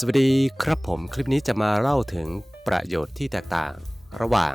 สวัสดีครับผมคลิปนี้จะมาเล่าถึงประโยชน์ที่แตกต่าง ระหว่าง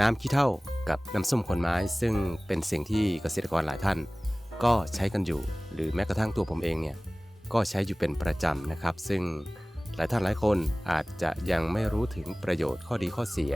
น้ำขี้เถ้ากับน้ำส้มขนไม้ ซึ่งเป็นสิ่งที่เกษตรกรหลายท่าน ก็ใช้กันอยู่ หรือแม้กระทั่งตัวผมเองเนี่ยก็ใช้อยู่เป็นประจำนะครับ ซึ่งหลายท่านหลายคนอาจจะยังไม่รู้ถึงประโยชน์ข้อดีข้อเสีย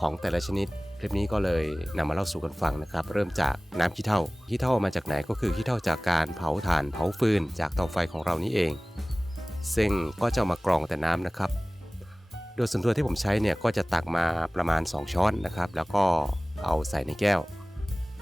ของแต่ละชนิด คลิปนี้ก็เลยนำมาเล่าสู่กันฟังนะครับ เริ่มจากน้ำขี้เถ้าขี้เถ้ามาจากไหนก็คือขี้เถ้าจากการเผาถ่านเผาฟืนจากเตาไฟของเรานี่เอง ซึ่งก็จะามากรองแต่น้ำนะครับ โดยส่วนตัวที่ผมใช้เนี่ยก็จะตักมาประมาณ 2 ช้อนนะครับ แล้วก็เอาใส่ในแก้ว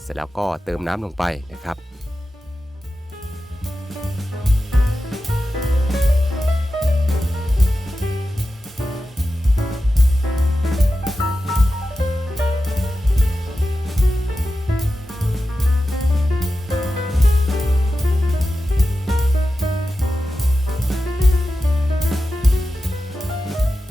เสร็จแล้วก็เติมน้ำลงไปนะครับ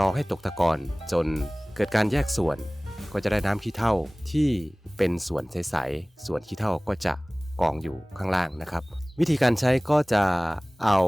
รอให้ตกตะกอนจนเกิดการแยกส่วน ก็จะได้น้ำขี้เถ้าที่เป็นส่วนใสๆส่วนขี้เถ้าก็จะกองอยู่ข้างล่างนะครับ วิธีการใช้ก็จะเอา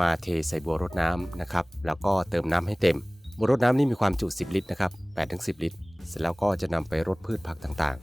มาเทใส่บัวรดน้ำนะครับ แล้วก็เติมน้ำให้เต็ม บัวรดน้ำนี่มีความจุ 10 ลิตรนะครับ8-10 ลิตร เสร็จแล้วก็จะนำไปรดพืชผักต่าง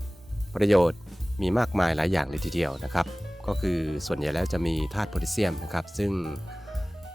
ๆ ประโยชน์มีมากมายหลายอย่างเลยทีเดียวนะครับ ก็คือส่วนใหญ่แล้วจะมีธาตุโพแทสเซียมนะครับ ซึ่ง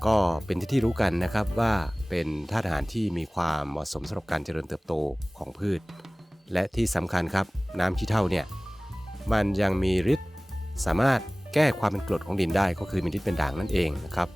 ก็เป็นที่ที่รู้กันนะครับว่าเป็นธาตุอาหารที่มีความเหมาะสมสำหรับการเจริญเติบโตของพืช และที่สำคัญครับน้ำขี้เถ้าเนี่ยมันยังมีฤทธิ์สามารถแก้ความเป็นกรดของดินได้ก็คือมีฤทธิ์เป็นด่างนั่นเองนะครับ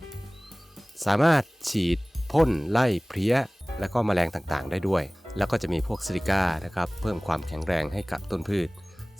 สามารถฉีดพ่นไล่เพลี้ย และก็แมลงต่างๆ ได้ด้วย แล้วก็จะมีพวกซิลิก้านะครับเพิ่มความแข็งแรงให้กับต้นพืช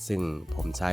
ซึ่งผมใช้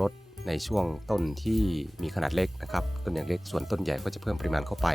รถ ในช่วงต้นที่มีขนาดเล็กนะครับต้นอย่างเล็กส่วนต้นใหญ่ก็จะเพิ่มปริมาณเข้าไป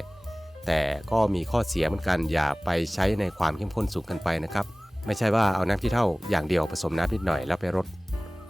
แต่ก็มีข้อเสียเหมือนกันอย่าไปใช้ในความเข้มข้นสูงเกันไปนะครับ ไม่ใช่ว่าเอาน้ำที่เท่าอย่างเดียวผสมน้ำนิดหน่อยแล้วไปรด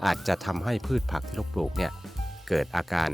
อาจจะทำให้พืชผักที่เราปลูกเนี่ยเกิดอาการ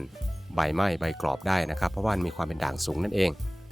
ใบไหม้ใบกรอบได้นะครับ เพราะว่ามันมีความเป็นด่างสูงนั่นเอง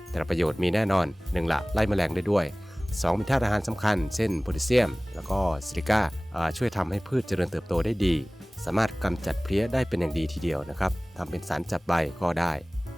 แต่ประโยชน์มีแน่นอนหนึ่งละไล่แมลงได้ด้วย2มีธาตุอาหารสำคัญ เช่นโพแทสเซียม แล้วก็ซิลิก้าอ่าช่วยทำให้พืชเจริญเติบโตได้ดี สามารถกำจัดเพลี้ยได้เป็นอย่างดีทีเดียวนะครับทำเป็นสารจับใบก็ได้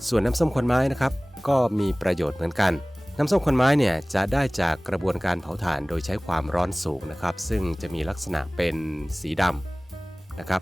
ส่วนน้ำส้มควนไม้นะครับก็มีประโยชน์เหมือนกัน น้ำส้มควนไม้เนี่ยจะได้จากกระบวนการเผาถ่านโดยใช้ความร้อนสูงนะครับ ซึ่งจะมีลักษณะเป็นสีดำนะครับ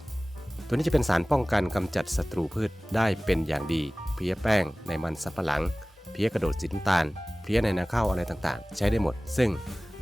ตัวนี้จะเป็นสารป้องกันกำจัดศัตรูพืชได้เป็นอย่างดี เพลี้ยแป้งในมันสำปะหลัง เพลี้ยกระโดดสีน้ำตาล เพลี้ยในนาข้าวอะไรต่างๆ ใช้ได้หมด ซึ่ง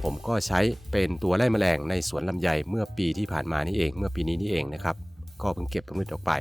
ผมก็ใช้เป็นตัวไล่แมลงในสวนลำไยเมื่อปีที่ผ่านมานี่เอง เมื่อปีนี้นี่เองนะครับก็เพิ่งเก็บผลผลิตออกไป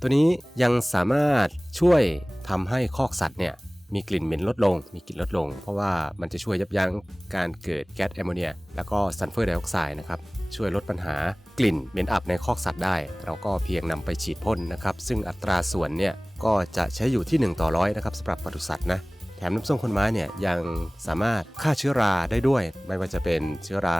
ตัวนี้ยังสามารถช่วยทำให้คอกสัตว์เนี่ยมีกลิ่นเหม็นลดลง มีกลิ่นลดลง เพราะว่ามันจะช่วยยับยั้งการเกิดแก๊สแอมโมเนีย แล้วก็ซัลเฟอร์ไดออกไซด์นะครับ ช่วยลดปัญหากลิ่นเหม็นอับในคอกสัตว์ได้ เราก็เพียงนำไปฉีดพ่นนะครับ ซึ่งอัตราส่วนเนี่ยก็จะใช้อยู่ที่ 1 ต่อร้อยนะครับสำหรับปศุสัตว์นะ แถมน้ำส้มคนไม้เนี่ยยังสามารถฆ่าเชื้อราได้ด้วย ไม่ว่าจะเป็นเชื้อรา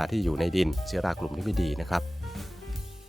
ที่อยู่ในดิน เชื้อรากลุ่มที่ไม่ดีนะครับ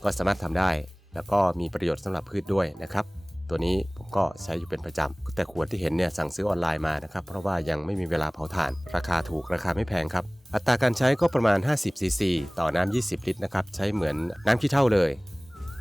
ก็สามารถทำได้แล้วก็มีประโยชน์สำหรับพืชด้วยนะครับ ตัวนี้ผมก็ใช้อยู่เป็นประจำแต่ขวดที่เห็นเนี่ยสั่งซื้อออนไลน์มานะครับ เพราะว่ายังไม่มีเวลาเผาถ่าน ราคาถูกราคาไม่แพงครับ อัตราการใช้ก็ประมาณ 50 ซีซีต่อน้ำ20 ลิตรนะครับใช้เหมือนน้ำขี้เถ้าเลย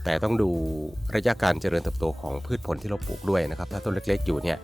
แต่ต้องดูระยะการเจริญเติบโตของพืชผลที่เราปลูกด้วยนะครับ ถ้าต้นเล็กๆอยู่เนี่ย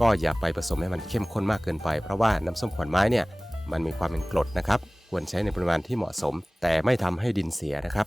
ก็อย่าไปผสมให้มันเข้มข้นมากเกินไป เพราะว่าน้ำส้มขวัญไม้เนี่ยมันมีความเป็นกรดนะครับ ควรใช้ในปริมาณที่เหมาะสม แต่ไม่ทำให้ดินเสียนะครับ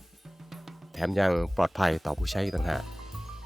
แถมยังปลอดภัยต่อผู้ใช้ต่างหาก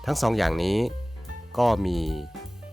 ทั้งสองอย่างนี้ก็มี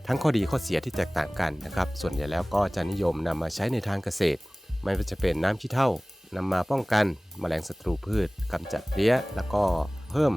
ทั้งข้อดีข้อเสียที่แตกต่างกันนะครับ ส่วนใหญ่แล้วก็จะนิยมนำมาใช้ในทางเกษตร ไม่ว่าจะเป็นน้ำขี้เถ้านำมาป้องกันแมลงศัตรูพืชกำจัดเพลี้ย แล้วก็เพิ่ม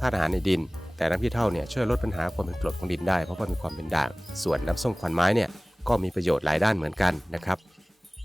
ธาตุอาหารในดิน แต่น้ำขี้เถ้าเนี่ยช่วยลดปัญหาความเป็นกรดของดินได้เพราะว่ามีความเป็นด่าง ส่วนน้ำส้มควันไม้เนี่ยก็มีประโยชน์หลายด้านเหมือนกันนะครับ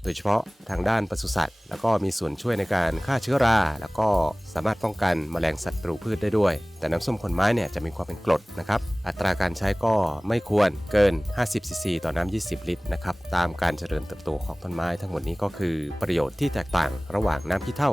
โดยเฉพาะทางด้านปศุสัตว์ แล้วก็มีส่วนช่วยในการฆ่าเชื้อรา แล้วก็สามารถป้องกันแมลงศัตรูพืชได้ด้วย แต่น้ำส้มคนไม้เนี่ยจะมีความเป็นกรดนะครับ อัตราการใช้ก็ไม่ควรเกิน 50ซีซีต่อน้ำ 20 ลิตรนะครับ ตามการเจริญเติบโตของต้นไม้ทั้งหมดนี้ก็คือประโยชน์ที่แตกต่างระหว่างน้ำขี้เถ้า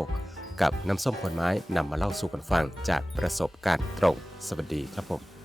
กับน้ำส้มคนไม้นำมาเล่าสู่กันฟังจากประสบการณ์ตรง สวัสดีครับผม